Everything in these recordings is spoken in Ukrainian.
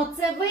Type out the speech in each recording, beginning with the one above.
Мамо, це ви?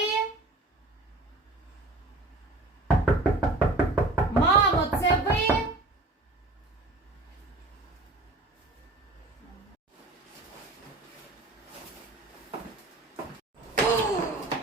Мамо, це ви?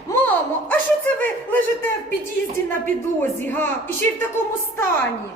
Мамо, а що це ви лежите в під'їзді на підлозі, га? І ще й в такому стані?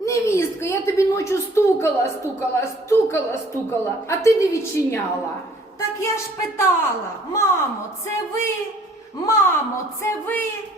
Невістка, я тобі ночі стукала, стукала, стукала, стукала, а ти не відчиняла. Так я ж питала, мамо, це ви? Мамо, це ви?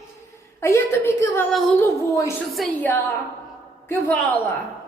А я тобі кивала головою, що це я. Кивала.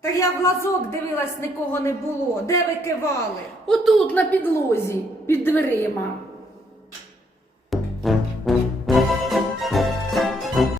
Та я в лазок дивилась, нікого не було. Де ви кивали? Отут на підлозі, під дверима.